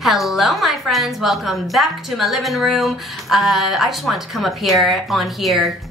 Hello my friends, welcome back to my living room. Uh, I just wanted to come up here on here,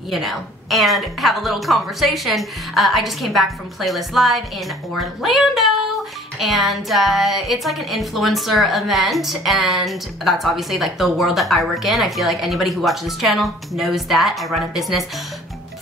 you know, and have a little conversation. Uh, I just came back from Playlist Live in Orlando and uh, it's like an influencer event and that's obviously like the world that I work in. I feel like anybody who watches this channel knows that. I run a business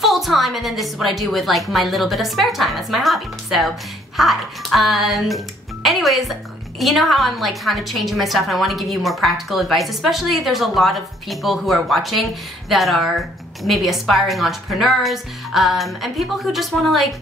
full time and then this is what I do with like my little bit of spare time as my hobby. So, hi. Um, anyways, you know how I'm like kind of changing my stuff and I want to give you more practical advice, especially there's a lot of people who are watching that are maybe aspiring entrepreneurs um, and people who just want to like,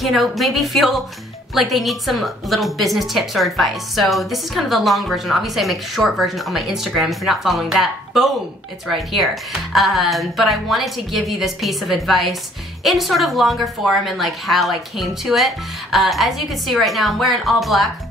you know, maybe feel like they need some little business tips or advice. So this is kind of the long version. Obviously I make short version on my Instagram. If you're not following that, boom, it's right here. Um, but I wanted to give you this piece of advice in sort of longer form and like how I came to it. Uh, as you can see right now, I'm wearing all black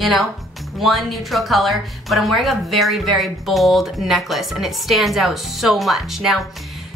you know, one neutral color, but I'm wearing a very, very bold necklace and it stands out so much. Now,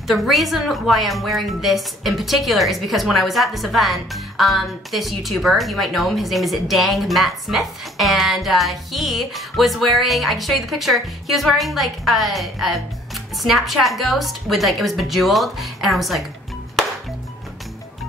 the reason why I'm wearing this in particular is because when I was at this event, um, this YouTuber, you might know him, his name is Dang Matt Smith, and uh, he was wearing, I can show you the picture, he was wearing like a, a Snapchat ghost with like, it was bejeweled, and I was like,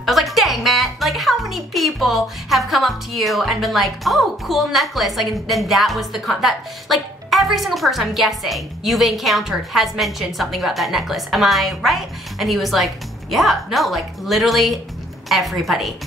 I was like, dang, Matt, like how many people have come up to you and been like, oh, cool necklace, like, and then that was the, con that, like, every single person I'm guessing you've encountered has mentioned something about that necklace. Am I right? And he was like, yeah, no, like literally everybody.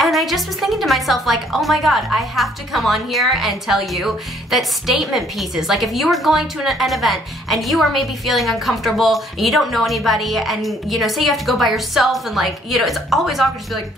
And I just was thinking to myself like, oh my god, I have to come on here and tell you that statement pieces, like if you were going to an, an event and you are maybe feeling uncomfortable and you don't know anybody and you know, say you have to go by yourself and like, you know, it's always awkward to be like,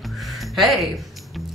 hey,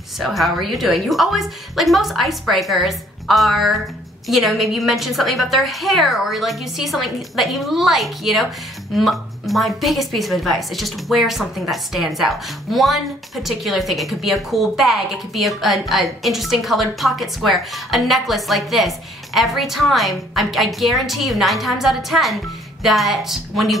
so how are you doing? You always, like most icebreakers are you know, maybe you mention something about their hair or like you see something that you like, you know. My, my, biggest piece of advice is just wear something that stands out. One particular thing. It could be a cool bag, it could be an interesting colored pocket square, a necklace like this. Every time, I'm, I guarantee you nine times out of 10, that when you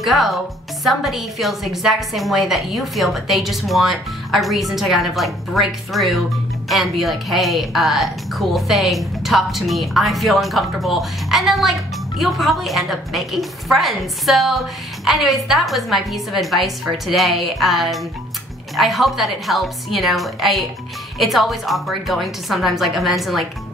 go, somebody feels the exact same way that you feel, but they just want a reason to kind of like break through and be like, hey, uh, cool thing, talk to me, I feel uncomfortable. And then like, you'll probably end up making friends. So anyways, that was my piece of advice for today. Um, I hope that it helps, you know, I, it's always awkward going to sometimes like events and like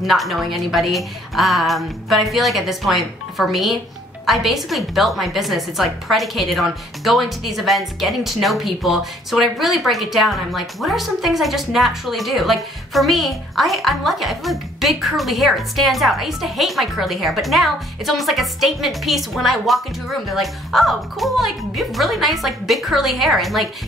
not knowing anybody. Um, but I feel like at this point, for me, I basically built my business. It's like predicated on going to these events, getting to know people. So when I really break it down, I'm like, what are some things I just naturally do? Like for me, I, I'm lucky. I have like big curly hair. It stands out. I used to hate my curly hair, but now it's almost like a statement piece when I walk into a room. They're like, oh, cool, like you have really nice like big curly hair. And like,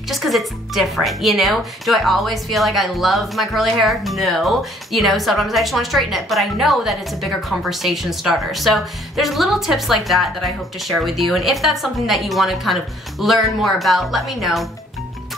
just cause it's different, you know? Do I always feel like I love my curly hair? No. You know, sometimes I just wanna straighten it, but I know that it's a bigger conversation starter. So there's little tips like that that I hope to share with you. And if that's something that you want to kind of learn more about, let me know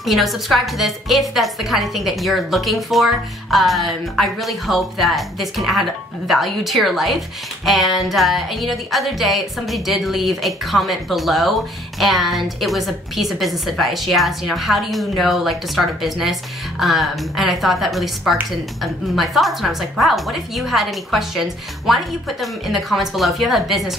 you know, subscribe to this if that's the kind of thing that you're looking for. Um, I really hope that this can add value to your life. And, uh, and you know, the other day, somebody did leave a comment below and it was a piece of business advice. She asked, you know, how do you know, like, to start a business? Um, and I thought that really sparked in, uh, my thoughts and I was like, wow, what if you had any questions? Why don't you put them in the comments below if you have a business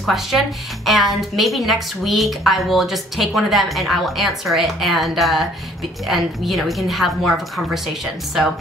question and maybe next week I will just take one of them and I will answer it and uh, and you know, we can have more of a conversation. So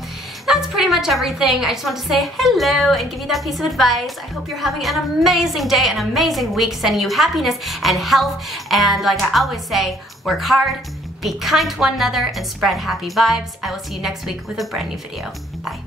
that's pretty much everything. I just want to say hello and give you that piece of advice. I hope you're having an amazing day, an amazing week, sending you happiness and health. And like I always say, work hard, be kind to one another, and spread happy vibes. I will see you next week with a brand new video. Bye.